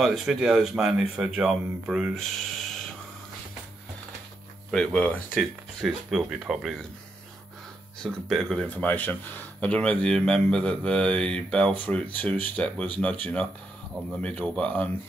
Right, this video is mainly for John Bruce. But it will, it, is, will be probably it's a bit of good information. I don't know whether you remember that the Bellfruit two step was nudging up on the middle button.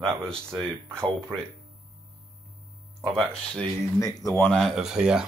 That was the culprit. I've actually nicked the one out of here,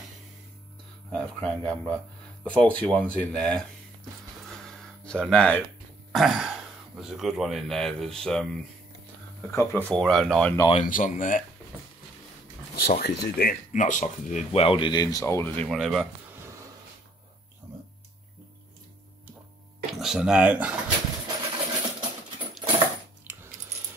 out of Crown Gambler. The faulty one's in there. So now there's a good one in there. There's um, a couple of 4099s on there. Socketed in, not socketed in, welded in, soldered in, whatever. So now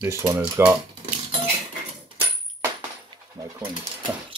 this one has got no coins.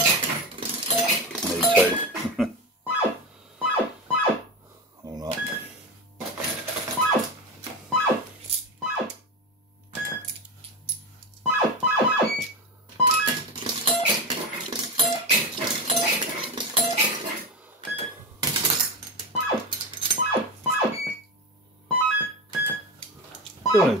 Two.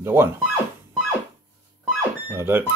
The one. I don't.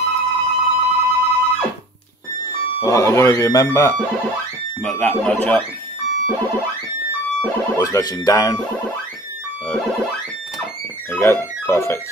Well, I if you remember but that nudge up was nudging down. So, there you go, perfect.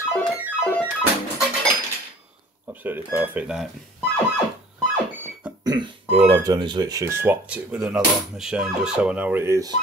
Absolutely perfect now. all I've done is literally swapped it with another machine just so I know what it is.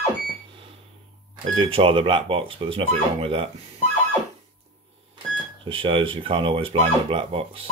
I did try the black box, but there's nothing wrong with that. Just shows you can't always blame the black box.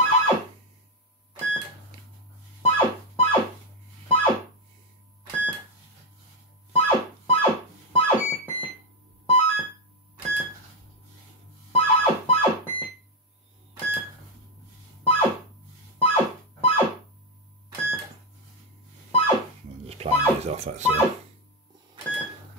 Off, that's all.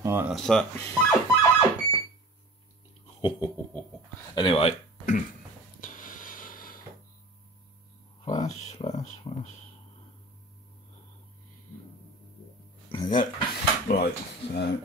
Alright, that's that. anyway. flash, flash, flash. There you go. Right, so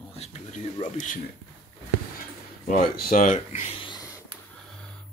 all this bloody rubbish in it. Right, so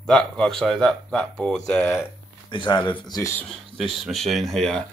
that like I say that that board there is out of this this machine here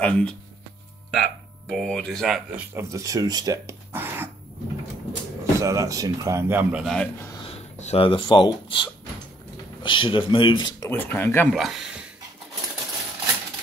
and that board is out of the two-step. So that's in Crown Gambler now. So the faults should have moved with Crown Gambler.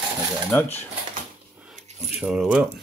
I'll get a nudge. I'm sure I will.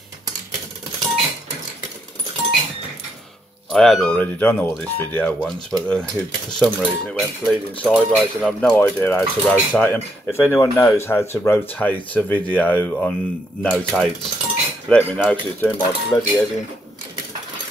I had already done all this video once, but uh, for some reason it went bleeding sideways and I've no idea how to rotate them. If anyone knows how to rotate a video on Notates, let me know because it's doing my bloody head in.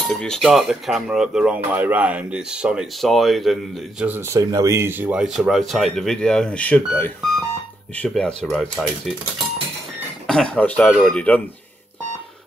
If you start the camera up the wrong way round, it's on its side and it doesn't seem no easy way to rotate the video. It should be. You should be able to rotate it. Started already done.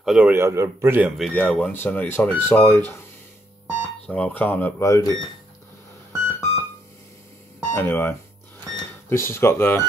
I'd already had a brilliant video once and it's on its side. So I can't upload it. Anyway, this has got the,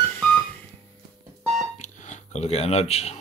got to get a nudge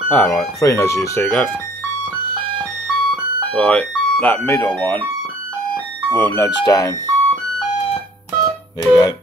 Ah, Alright, three nudges, you go. Right, that middle one will nudge down. There you go.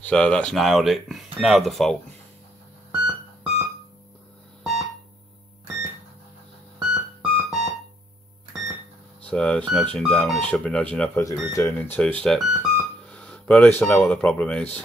So that's nailed it. Nailed the fault. So it's nudging down when it should be nudging up as it was doing in two step. But at least I know what the problem is.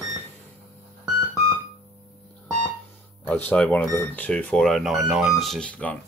I'd say one of the two 4099s is gone.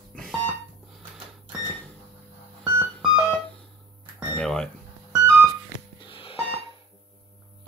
Anyway.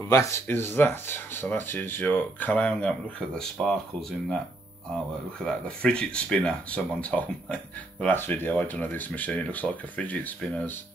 That is that. So that is your clown Look at the sparkles in that artwork. Look at that. The fidget spinner, someone told me. The last video I done of this machine, it looks like a fidget spinner's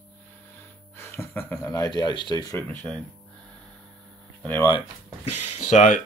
an ADHD fruit machine. Anyway, so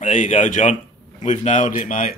there you go, John we've nailed it, mate.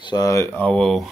So I will,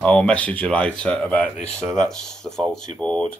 I will message you later about this. So that's the faulty board.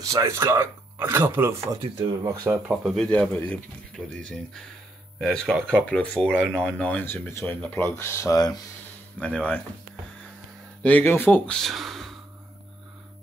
So it's got a, couple of. I did do like I said, a proper video, but you bloody thing. Yeah, it's got a couple of 4099s in between the plugs. So anyway, there you go, folks.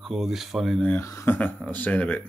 Call this funny now. I'll see in a bit.